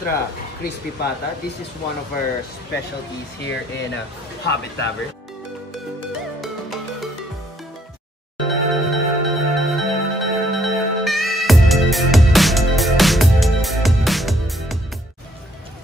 extra crispy pata. This is one of our specialties here in uh, Hobbit Tavern.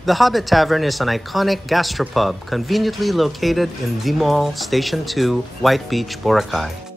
The Hobbit Tavern is an iconic gastropub conveniently located in D' Mall Station 2, White Beach, Boracay.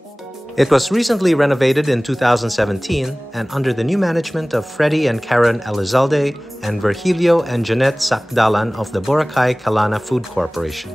It was recently renovated in 2017 and under the new management of Freddie and Karen Elizalde and Virgilio and Jeanette Sacdalan of the Boracay Kelana Food Corporation.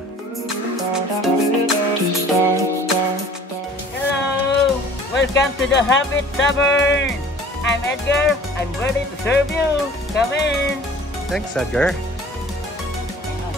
Hello! Welcome to the Hobbit Tavern! I'm Edgar. I'm ready to serve you. Come in. Thanks, Edgar.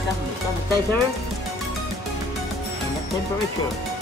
Some sanitizer and the temperature.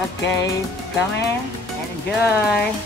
Okay, come in and enjoy.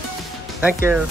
Thank you.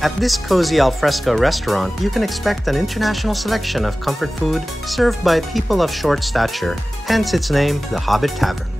At this cozy alfresco restaurant, you can expect an international selection of comfort food served by people of short stature, hence its name, the Hobbit Tavern.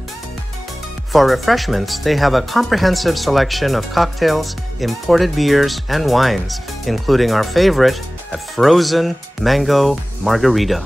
For refreshments, they have a comprehensive selection of cocktails, imported beers, and wines, including our favorite, a frozen mango margarita.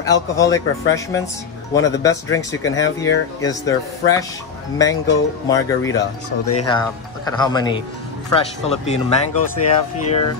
For alcoholic refreshments, one of the best drinks you can have here is their fresh mango margarita. So they have, look at how many fresh Filipino mangoes they have here.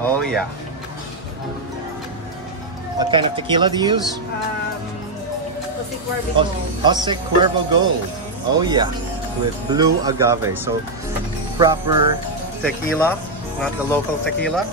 Oh yeah. What kind of tequila do you use? Um, Jose Cuervo Gold. Jose Cuervo Gold. Oh yeah, with blue agave. So proper tequila, not the local tequila.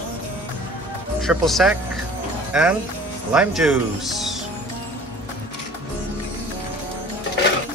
Triple sec and lime juice. Yeah,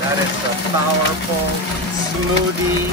that is a powerful smoothie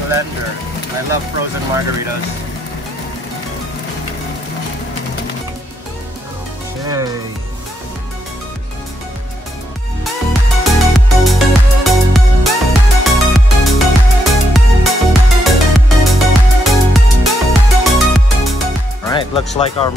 blender. I love frozen margaritas. Okay. Alright, looks like our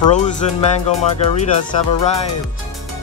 frozen mango margaritas have arrived.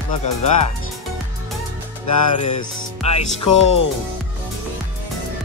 Look at that. That is ice cold.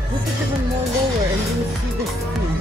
Put it even more lower and you will see the steam.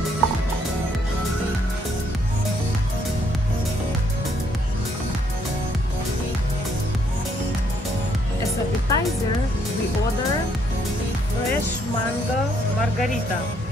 As appetizer, we order fresh mango margarita.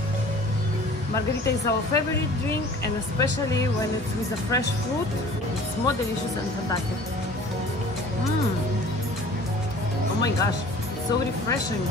Margarita is our favorite drink and especially when it's with a fresh fruit, it's more delicious and fantastic. Mmm. Oh my gosh, so refreshing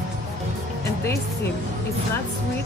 and tasty. It's not sweet,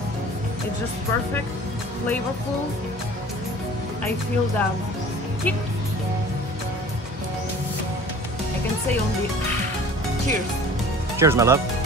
it's just perfect, flavorful. I feel the kick. I can say only ah, cheers. Cheers, my love.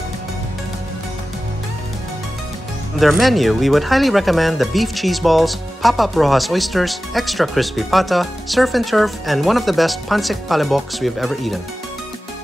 On their menu, we would highly recommend the beef cheese balls, pop-up Roxas oysters, extra crispy pata, surf and turf, and one of the best pancit palaboks we've ever eaten.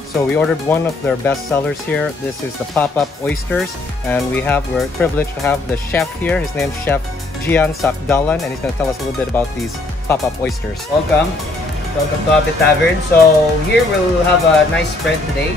So we ordered one of their best sellers here. This is the pop-up oysters, and we have we're privileged to have the chef here. His name's Chef Gian Sacdalan, and he's going to tell us a little bit about these pop-up oysters. Welcome. Welcome to Hobbit Tavern. So here we'll have a nice spread today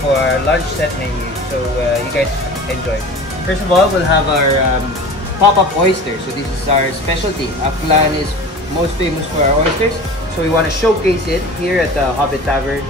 for our lunch set menu. So uh, you guys enjoy. First of all, we'll have our um, pop-up oysters. So this is our specialty. Aklan is most famous for our oysters. So we want to showcase it here at the Hobbit Tavern.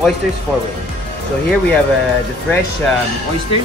Oysters forward. So here we have uh, the fresh um, oysters.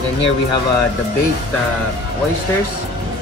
Then here we have uh, the baked uh, oysters.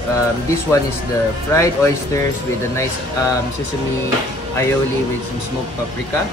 Um, this one is the fried oysters with a nice um, sesame aioli with some smoked paprika.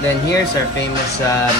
Then here's our famous um,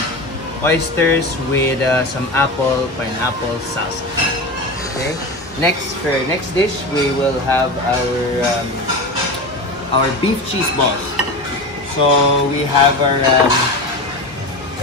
oysters with uh, some apple pineapple salsa. Okay. Next for next dish we will have our um, our beef cheese balls. So we have our um,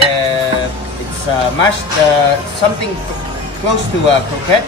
uh, it's uh, mashed uh, something close to a croquette.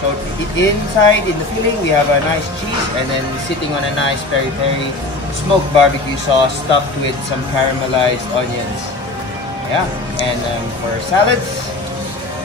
So inside in the filling we have a nice cheese and then sitting on a nice peri peri smoked barbecue sauce stuffed with some caramelized onions. Yeah, and um, for salads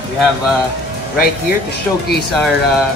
we have uh, right here to showcase our um,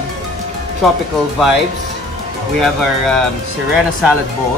tropical vibes. We have our um, Sirena salad bowl.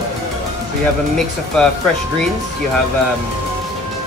You have a mix of uh, fresh greens. You have um,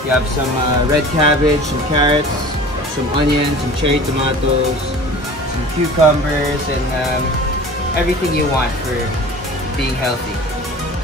you have some uh, red cabbage, some carrots, some onions, some cherry tomatoes, some cucumbers, and um, everything you want for being healthy.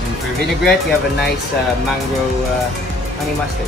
And for vinaigrette, you have a nice uh, mango uh, honey mustard.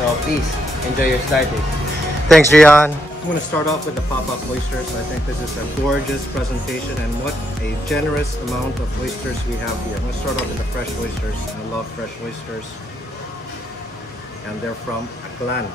So please enjoy your starter. Thanks, Gian. I'm going to start off with the pop-up oysters. I think this is a gorgeous presentation and what a generous amount of oysters we have here. I'm going to start off with the fresh oysters. I love fresh oysters. And they're from Aklan.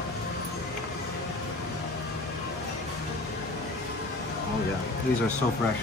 Oh yeah, these are so fresh.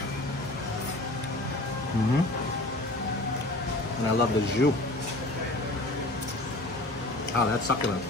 Mm hmm And I love the jus. Oh, that's succulent.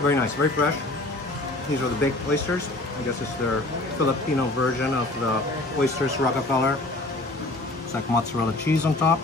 Very nice, very fresh. These are the baked oysters. I guess it's their Filipino version of the oysters Rockefeller. It's like mozzarella cheese on top.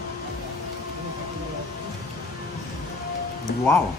Wow.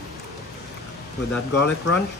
With that garlic crunch.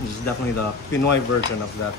This is definitely the Pinoy version of that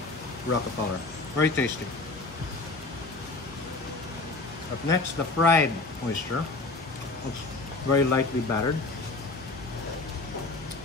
Rockefeller. Very tasty. Up next, the fried oyster. Looks very lightly battered.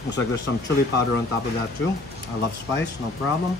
Looks like there's some chili powder on top of that too. I love spice, no problem.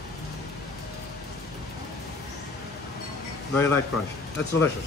Very light crunch. That's delicious.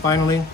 Finally,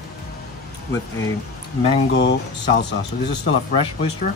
with a mango salsa. So this is still a fresh oyster.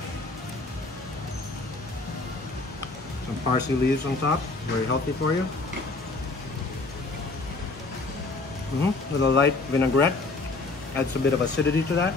Some parsley leaves on top, very healthy for you. Mm -hmm. With a light vinaigrette, adds a bit of acidity to that.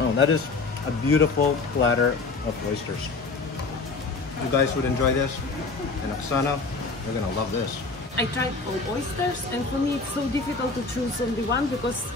Oh, that is a beautiful platter of oysters. You guys would enjoy this and Oksana. You're gonna love this. I tried all oysters and for me it's so difficult to choose only one because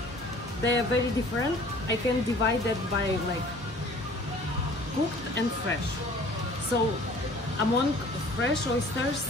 they are very different. I can divide that by like cooked and fresh. So among fresh oysters,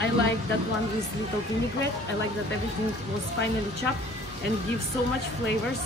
I like that one with little vinaigrette. I like that everything was finely chopped and gives so much flavors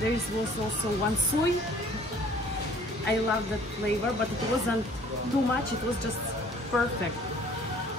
there was also one soy. I love that flavor, but it wasn't too much. It was just perfect.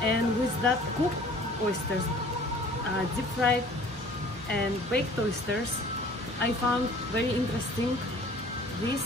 And with that cooked oysters, uh, deep fried and baked oysters, I found very interesting this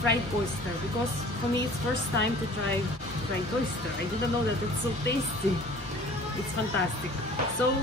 fried oyster because for me it's first time to try fried oyster. I didn't know that it's so tasty. It's fantastic. So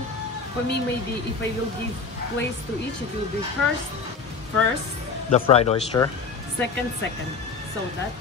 for me maybe if I will give place to each it will be first first, the fried oyster. Second, second. So that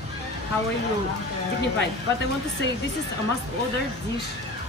how are you dignified? But I want to say this is a must-order dish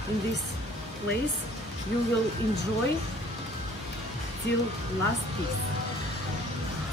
in this place. You will enjoy till last piece.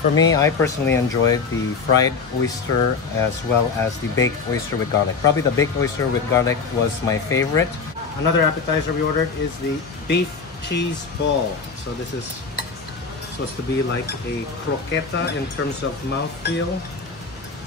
For me, I personally enjoyed the fried oyster as well as the baked oyster with garlic. Probably the baked oyster with garlic was my favorite. Another appetizer we ordered is the beef cheese ball. So this is supposed to be like a croqueta in terms of mouthfeel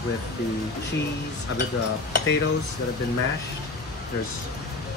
with the cheese, uh, with the potatoes that have been mashed. There's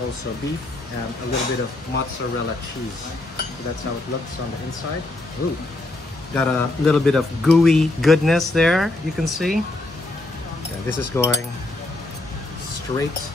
also beef and a little bit of mozzarella cheese. So that's how it looks on the inside. Ooh, got a little bit of gooey goodness there, you can see. Yeah, this is going straight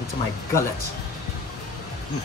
into my gullet. Mm.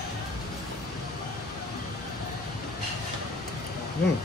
Mm.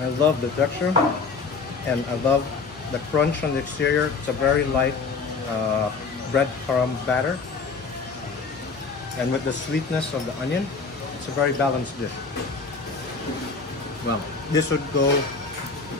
I love the texture and I love the crunch on the exterior. It's a very light uh, breadcrumb batter. And with the sweetness of the onion, it's a very balanced dish. Well, this would go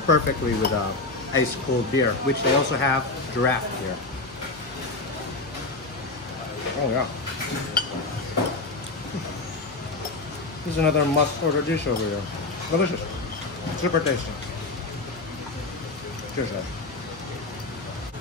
perfectly with a ice cold beer, which they also have draft here. Oh yeah. This is another must order dish over here. Delicious. Super tasty. Cheers, guys.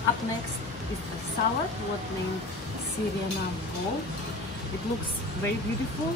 Up next is the salad, what named Sirena bowl. It looks very beautiful.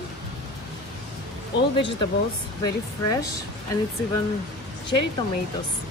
All vegetables, very fresh, and it's even cherry tomatoes.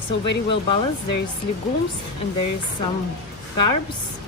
So very well balanced. There is legumes and there is some carbs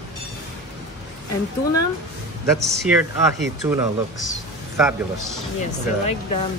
and tuna. That seared ahi tuna looks fabulous. Yes, I uh, like the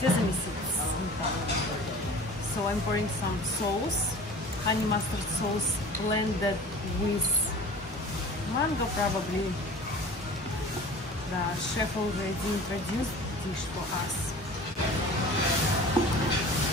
sesame seeds. So I'm pouring some sauce, honey mustard sauce blended with mango probably. The chef already introduced the dish for us.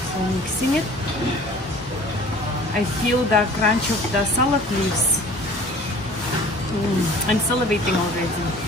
So mixing it. I feel the crunch of the salad leaves. Mm, I'm salivating already.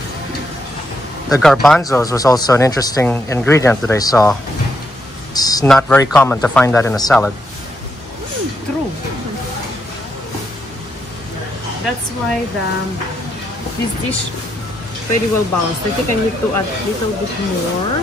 The garbanzos was also an interesting ingredient that I saw. It's not very common to find that in a salad. True. That's why the this dish very well balanced. I think I need to add a little bit more.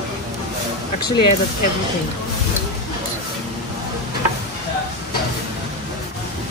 Actually, I added everything.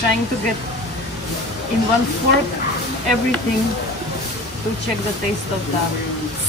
Trying to get in one fork everything to check the taste of the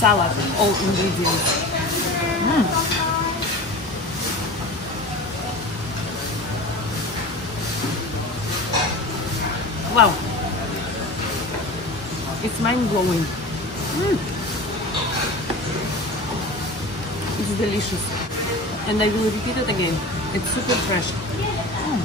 salad, all ingredients. Mm. Wow. It's mind blowing. Mm. It's delicious. And I will repeat it again. It's super fresh. Mm.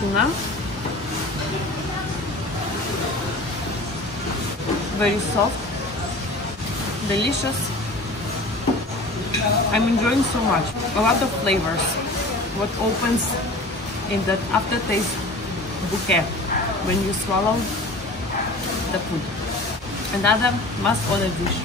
Tuna. Very soft. Delicious. I'm enjoying so much. A lot of flavors. What opens in that aftertaste bouquet when you swallow the food. Another must-order dish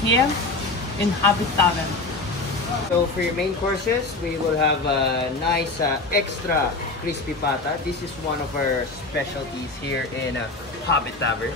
here in Hobbit Tavern. So for your main courses, we will have a nice uh, extra crispy pata. This is one of our specialties here in uh, Hobbit Tavern.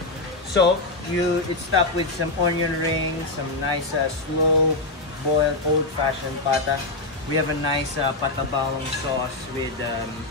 So you it's topped with some onion rings, some nice uh, slow boiled old-fashioned pata. We have a nice uh, patabalong sauce with um,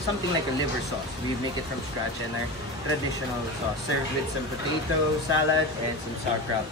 something like a liver sauce. We make it from scratch and our traditional sauce served with some potato salad and some sauerkraut.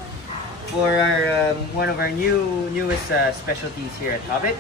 For our um, one of our new newest uh, specialties here at Hobbit,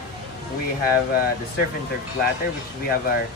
we have uh, the surf and turf platter, which we have our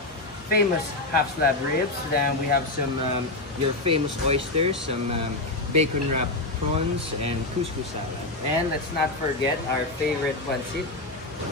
famous half slab ribs. Then we have some um, your famous oysters, some um, bacon wrapped prawns, and couscous salad. And let's not forget our favorite pancit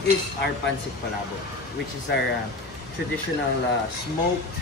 is our pancit palabok, which is our uh, traditional uh, smoked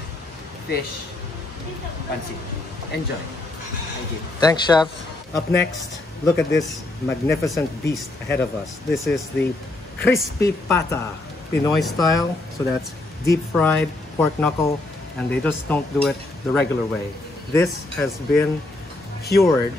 fish pancit. Enjoy. Thank you. Thanks, Chef. Up next, look at this magnificent beast ahead of us. This is the crispy pata, Pinoy style. So that's deep fried pork knuckle, and they just don't do it the regular way. This has been cured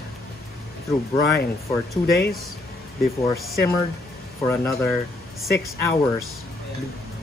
through brine for two days before simmered for another six hours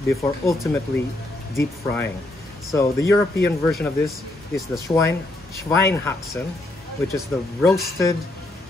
before ultimately deep frying. So the European version of this is the Schwein, Schweinhaxen, which is the roasted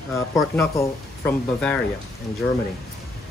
uh, pork knuckle from Bavaria in Germany.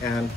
And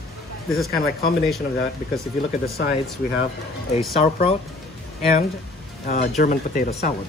this is kind of like combination of that because if you look at the sides, we have a sauerkraut and uh, German potato salad.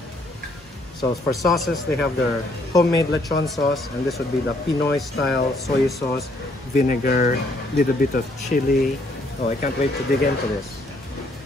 So for sauces, they have their homemade lechon sauce, and this would be the Pinoy style soy sauce, vinegar, little bit of chili. Oh, I can't wait to dig into this.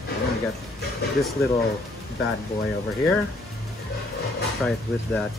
I'm gonna get this little bad boy over here. Try it with that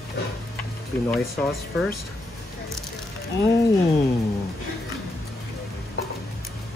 Pinoy sauce first. Mmm.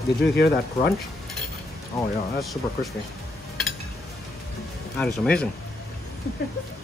Did you hear that crunch? Oh yeah, that's super crispy. That is amazing.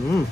Mmm.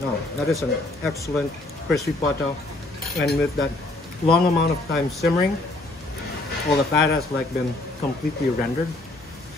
No, that is an excellent crispy pata. And with that long amount of time simmering, all the fat has like been completely rendered.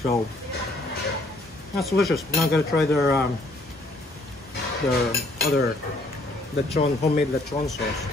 So that's delicious. Now I'm gonna try their um, their other lechon, homemade lechon sauce.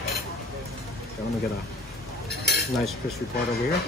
Okay, let me get a nice crispy part over here.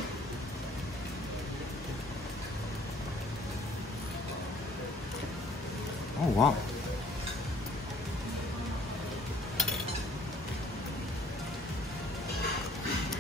Wow.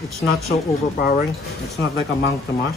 It's not so overpowering. It's not like a mang tomas.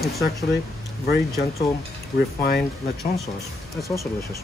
It's actually very gentle, refined lechon sauce. That's also delicious.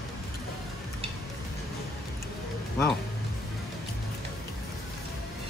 Wow.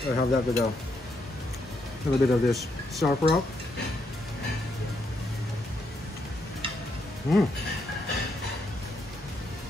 I have that with a little bit of this sauerkraut. Mmm.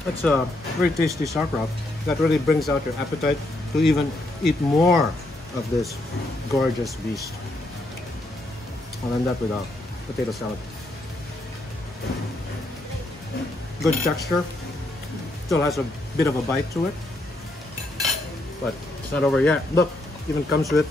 It's a very tasty sauerkraut that really brings out your appetite to even eat more of this gorgeous beast. I'll end up with a potato salad. Good texture. Still has a bit of a bite to it. But it's not over yet. Look, even comes with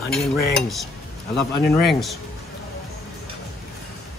onion rings. I love onion rings.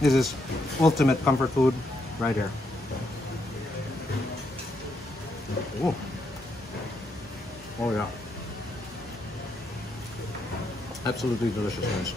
This is ultimate comfort food right here. Ooh. Oh yeah. Absolutely delicious guys.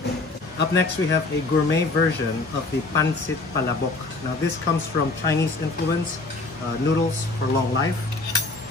Up next we have a gourmet version of the pancit palabok. Now this comes from Chinese influence, uh, noodles for long life.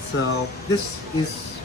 So this is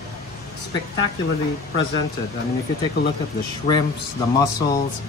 spectacularly presented. I mean if you take a look at the shrimps, the mussels,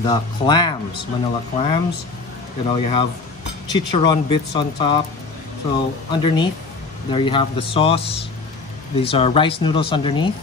the clams, Manila clams, you know you have chicharron bits on top. So underneath there you have the sauce. These are rice noodles underneath.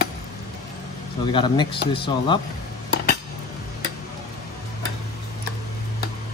So we gotta mix this all up.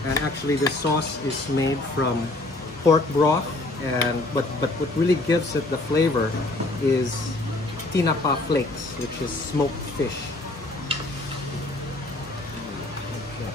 And actually the sauce is made from pork broth and but but what really gives it the flavor is tinapa flakes, which is smoked fish. Okay.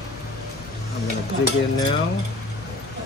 I'm gonna dig in now.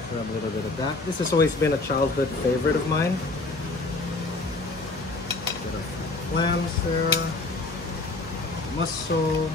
Grab a little bit of that. This has always been a childhood favorite of mine. Bit of clams there, mussel,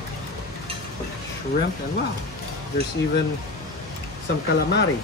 shrimp, and wow, there's even some calamari.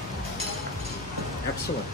Excellent.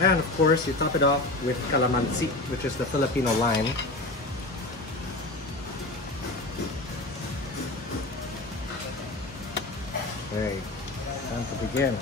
And of course, you top it off with calamansi, which is the Filipino lime. Okay, time to begin.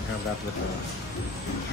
We have that with the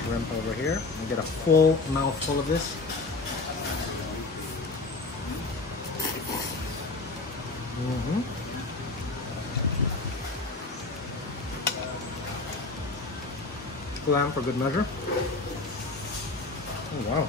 shrimp over here. And get a full mouthful of this. Mm-hmm. Clam for good measure. Oh wow.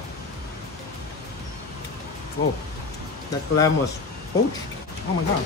Oh, that clam was poached. Oh my god.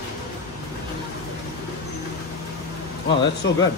Wow, that's so good.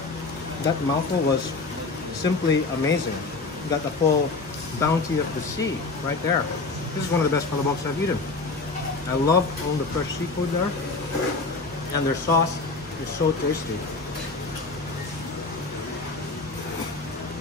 That mouthful was simply amazing. You got the full bounty of the sea right there. This is one of the best palaboks I've eaten. I love all the fresh seafood there. And their sauce is so tasty.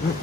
Mm.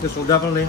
This will definitely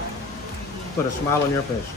put a smile on your face.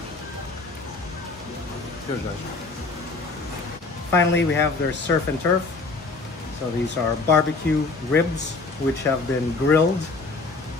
Cheers guys. Finally, we have their surf and turf. So these are barbecue ribs, which have been grilled,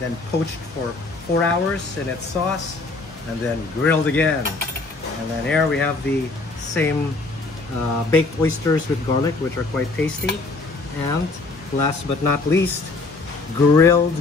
then poached for four hours in its sauce, and then grilled again. And then here we have the same uh, baked oysters with garlic, which are quite tasty. And last but not least, grilled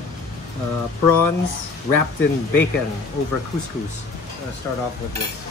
uh, prawns wrapped in bacon over couscous. I'm gonna start off with this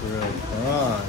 grilled prawn.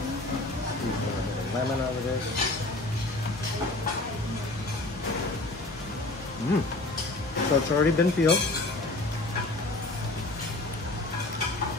Lemon over this. Mmm. So it's already been peeled.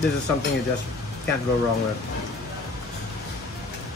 This is something you just can't go wrong with.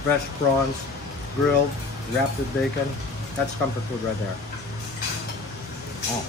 Fresh prawns, grilled, wrapped with bacon. That's comfort food right there. Oh.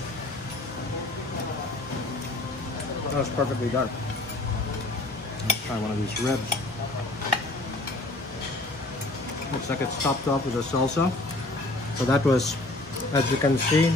That was perfectly done. Let's try one of these ribs. Looks like it's topped off with a salsa. So that was, as you can see,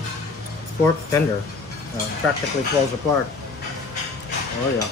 pork tender. Uh, practically falls apart. Oh yeah.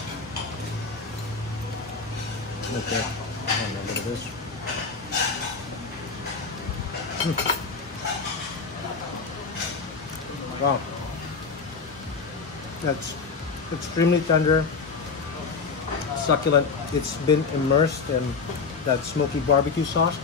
Okay. And a this. Mm. Wow. That's extremely tender, succulent. It's been immersed in that smoky barbecue sauce.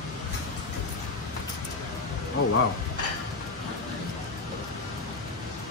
Oh wow.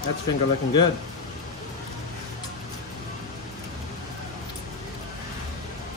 That's finger looking good.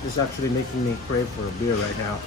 This is actually making me crave for a beer right now.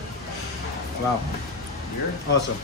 Wow. Beer? Awesome.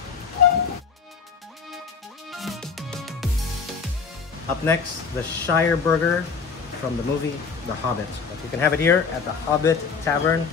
Up next, the Shire Burger from the movie The Hobbit. But you can have it here at the Hobbit Tavern.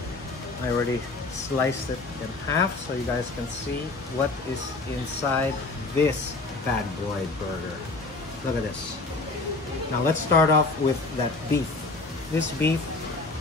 I already sliced it in half so you guys can see what is inside this bad boy burger. Look at this. Now let's start off with that beef. This beef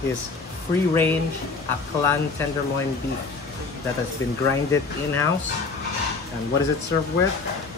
is free range Aklan tenderloin beef that has been grinded in-house. And what is it served with?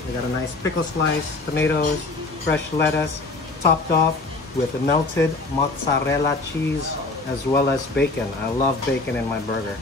We got a nice pickle slice, tomatoes, fresh lettuce, topped off with melted mozzarella cheese as well as bacon. I love bacon in my burger.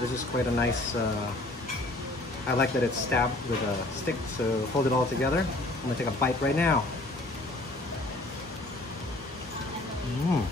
This is quite a nice, uh, I like that it's stabbed with a stick so hold it all together. I'm gonna take a bite right now. Mmm.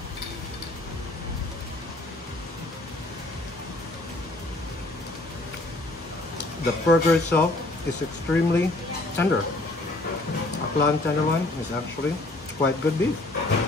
The burger itself is extremely tender. A Aklan tenderloin is actually quite good beef,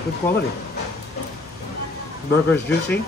good quality. Burger is juicy.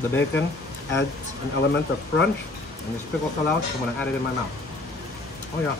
The bacon adds an element of crunch, and this pickle fell out. I'm gonna add it in my mouth. Oh yeah.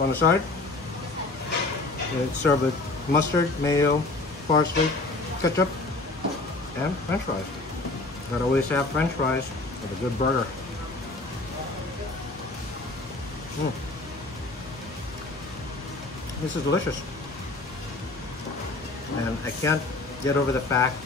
On the side, it's served with mustard, mayo, parsley, ketchup, and French fries. Gotta always have French fries with a good burger. Mm. This is delicious. And I can't get over the fact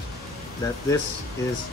that this is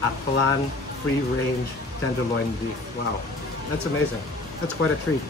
Aklan free range tenderloin beef. Wow, that's amazing. That's quite a treat.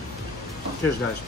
Cheers, guys.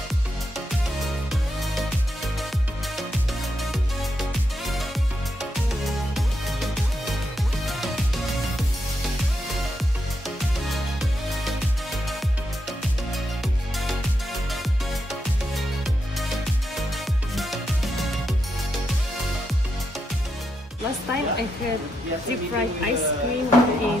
Deep fried ice cream in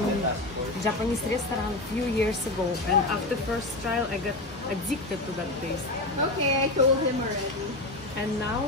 Japanese restaurant a few years ago and after first trial I got addicted to that taste. Okay, I told him already. And now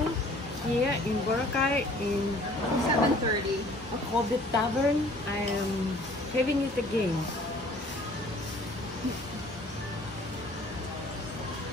here in Boracay in 7.30. Hobbit Tavern I am having it again.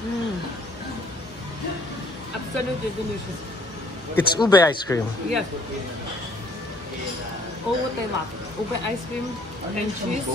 Mm. Absolutely delicious. It's ube ice cream. Yes. All what I love. Ube ice cream and cheese.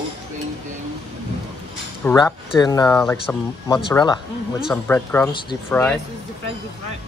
Wrapped in uh, like some mozzarella with some breadcrumbs, deep fried. Yes, it's the fried deep fried.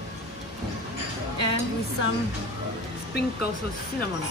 And with some sprinkles of cinnamon.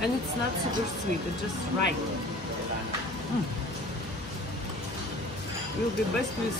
And it's not super sweet, it's just right. Mm. It will be best with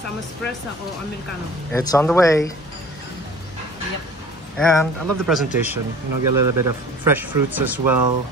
some espresso or americano. It's on the way. And I love the presentation. You know, get a little bit of fresh fruits as well.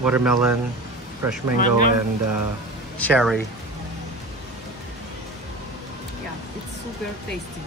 Watermelon, fresh mango, Mango. and uh, cherry. Yeah, it's super tasty.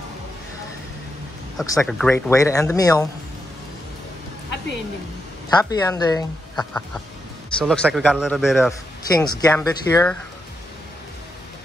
Looks like a great way to end the meal. Happy ending. Happy ending. so it looks like we got a little bit of King's Gambit here.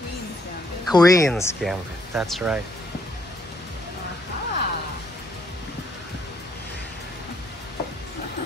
Queen's Gambit. Queen's Gambit. That's right.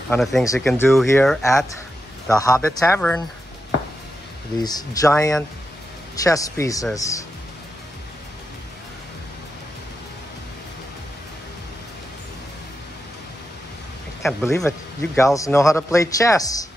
One of the things you can do here at the Hobbit Tavern. These giant chess pieces. I can't believe it. You gals know how to play chess.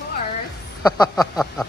Of course.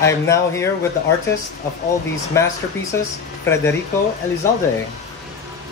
I am now here with the artist of all these masterpieces, Federico Elizalde.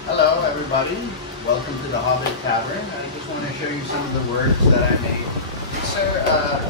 Hello, everybody. Welcome to the Hobbit Tavern. I just want to show you some of the works that I made. These are, uh,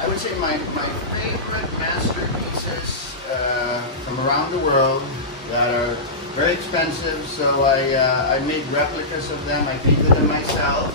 I would say, my, my favorite masterpieces uh, from around the world that are very expensive. So I, uh, I made replicas of them. I painted them myself.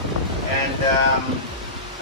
And um,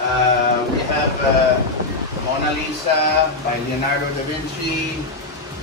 uh, we have uh, Mona Lisa by Leonardo da Vinci,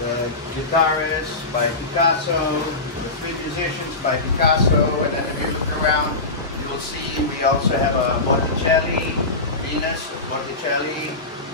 the guitarist by Picasso, the three musicians by Picasso, and then if you look around, you will see we also have a Botticelli, Venus Botticelli.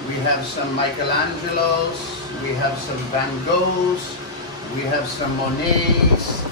We have some Michelangelos. We have some Van Goghs. We have some Monets.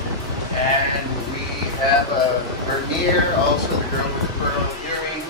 And we have a Vermeer, also the girl with the pearl earring.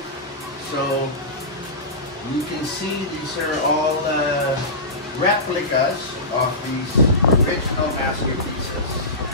So you can see these are all uh, replicas of these original masterpieces.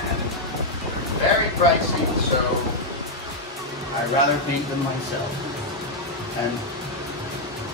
And very pricey, so I'd rather paint them myself. And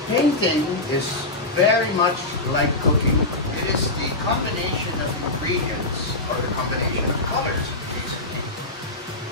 painting is very much like cooking. It is the combination of ingredients or the combination of colors, basically.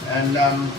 And um,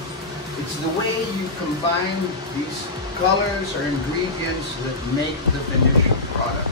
it's the way you combine these colors or ingredients that make the finished product.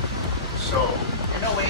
So, in a way,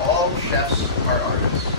all chefs are artists.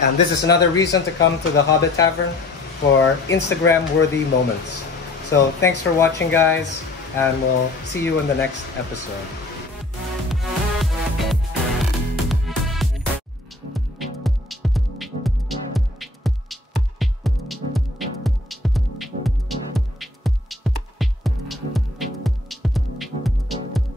And this is another reason to come to the Hobbit Tavern for Instagram worthy moments. So thanks for watching guys and we'll see you in the next episode.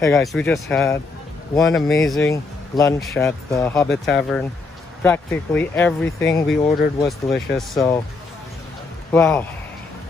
Hey guys, we just had one amazing lunch at the Hobbit Tavern. Practically everything we ordered was delicious, so wow,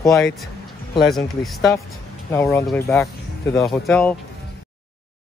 quite pleasantly stuffed. Now we're on the way back to the hotel